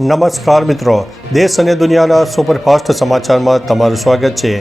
નમસ્કાર મિત્રો. દેશ અને દુનિયાના સુપરફાસ્ટ સમાચારમાં તમારું સ્વાગત છે.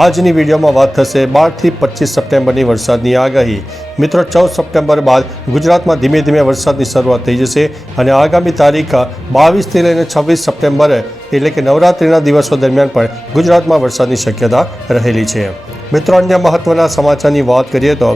આજની વિડીયોમાં વાત થશે બારથી પચીસ સપ્ટેમ્બરની વરસાદની આગાહી. મિત્રો, ચૌદ સપ્ટેમ્બર બાદ ગુજરાતમાં ધીમે ધીમે વરસાદની શરૂઆત થઈ જશે અને આગામી તારીખ બાવીસથી લઈને છવ્વીસ સપ્ટેમ્બરે, એટલે કે નવરાત્રિના દિવસો દરમિયાન પણ ગુજરાતમાં વરસાદની શક્યતા રહેલી છે. મિત્રો, અન્ય મહત્ત્વના સમાચારની વાત કરીએ તો,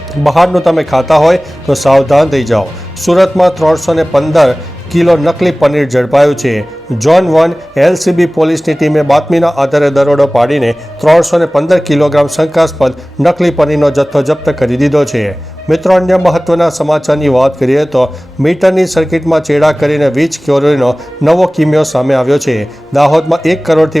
બહારનું તમે ખાતા હોય તો સાવધાન થઈ જાઓ. સુરતમાં ત્રણસો ને પંદર કિલો નકલી પનીર ઝડપાયું છે. જોન વન એલસીબી પોલીસની ટીમે બાતમીના આધારે દરોડો પાડીને ત્રણસો ને પંદર કિલોગ્રામ શંકાસ્પદ નકલી પનીરનો જથ્થો જપ્ત કરી દીધો છે. મિત્રો, અન્ય મહત્વના સમાચારની વાત કરીએ તો મીટરની સર્કિટમાં ચેડા કરીને વીજ ચોરીનો નવો કિમિયો સામે આવ્યો છે. દાહોદમાં એક કરોડથી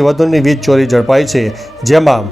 વધુની વીજ ચોરી ઝડપાઈ છે. જેમાં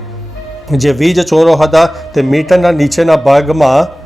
જે વીજ ચોરો હતા તે મીટરના નીચેના ભાગમાં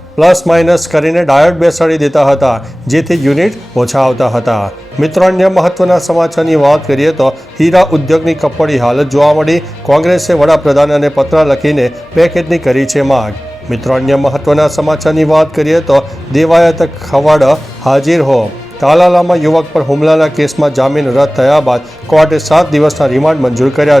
પ્લસ માઇનસ કરીને ડાયોડ બેસાડી દેતા હતા, જેથી યુનિટ ઓછા આવતા હતા. મિત્રો, અન્ય મહત્વના સમાચારની વાત કરીએ તો હીરા ઉદ્યોગની કપડી હાલત જોવા મળી. કોંગ્રેસે વડાપ્રધાનને પત્ર લખીને પેકેટની કરી છે માંગ. મિત્રો, અન્ય મહત્વના સમાચારની વાત કરીએ તો દેવાયત ખવડ હાજર હો. તાલાલામાં યુવક પર હુમલાના કેસમાં જામીન રદ થયા બાદ કોર્ટે સાત દિવસના રિમાન્ડ મંજૂર કર્યા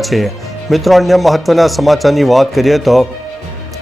છે. મિત્રો, અન્ય મહત્વના સમાચારની વાત કરીએ તો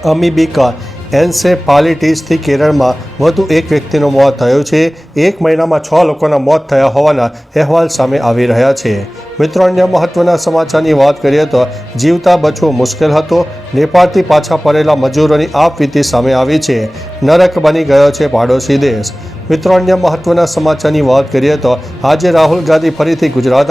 અમીબિકા એન્સેફાલિટીસથી કેરળમાં વધુ એક વ્યક્તિનું મોત થયું છે. એક મહિનામાં છ લોકોના મોત થયા હોવાના અહેવાલ સામે આવી રહ્યા છે. મિત્રો, અન્ય મહત્વના સમાચારની વાત કરીએ તો જીવતા બચવું મુશ્કેલ હતો. નેપાળથી પાછા પડેલા મજૂરોની આપવીતી સામે આવી છે. નરક બની ગયો છે પાડોશી દેશ. મિત્રો, અન્ય મહત્વના સમાચારની વાત કરીએ તો આજે રાહુલ ગાંધી ફરીથી ગુજરાત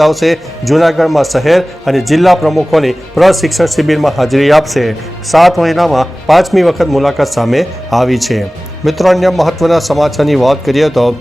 આવશે. જૂનાગઢમાં શહેર અને જિલ્લા પ્રમુખોની પ્રશિક્ષણ શિબિરમાં હાજરી આપશે. સાત મહિનામાં પાંચમી વખત મુલાકાત સામે આવી છે. મિત્રો, અન્ય મહત્વના સમાચારની વાત કરીએ તો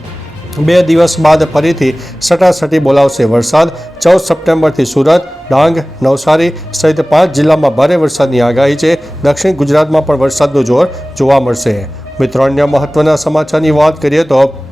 બે દિવસ બાદ ફરીથી સટાસટી બોલાવશે વરસાદ. ચૌદ સપ્ટેમ્બરથી સુરત, ડાંગ, નવસારી સહિત પાંચ જિલ્લામાં ભારે વરસાદની આગાહી છે. દક્ષિણ ગુજરાતમાં પણ વરસાદનું જોર જોવા મળશે. મિત્રો, અન્ય મહત્વના સમાચારની વાત કરીએ તો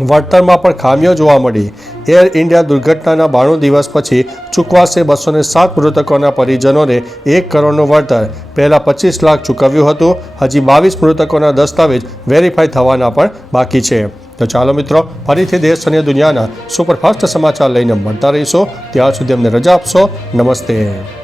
વળતરમાં પણ ખામીઓ જોવા મળી. એર ઇન્ડિયા દુર્ઘટનાના બાણું દિવસ પછી ચૂકવાશે બસો ને સાત મૃતકોના પરિજનોને એક કરોડનું વળતર. પહેલાં પચીસ લાખ ચૂકવ્યું હતું, હજી બાવીસ મૃતકોના દસ્તાવેજ વેરીફાઈ થવાના પણ બાકી છે. તો ચાલો મિત્રો, ફરીથી દેશ અને દુનિયાના સુપરફાસ્ટ સમાચાર લઈને મળતા રહીશો. ત્યાં સુધી અમને રજા આપશો. નમસ્તે.